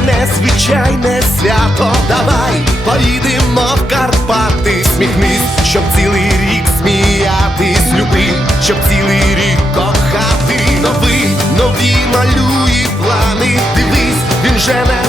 незвичайне свято. Давай поїдемо в Карпати, сміхнись, щоб цілий рік сміятись, люби, щоб цілий рік кохати. Новий, нові малює плани. Дивись, він же не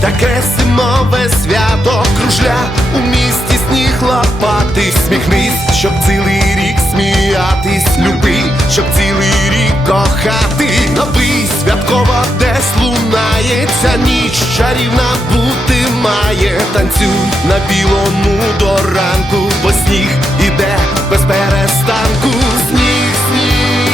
таке зимове свято кружля у місті сніг лопати. Сміхнись, щоб цілий рік сміятись, люби, щоб цілий рік кохати. Новий святково десь лунається, ніч чарівна бути має. Танцюй на білому до ранку, бо сніг.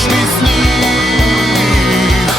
Вічний сніг,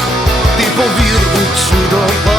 ти повір у чудо.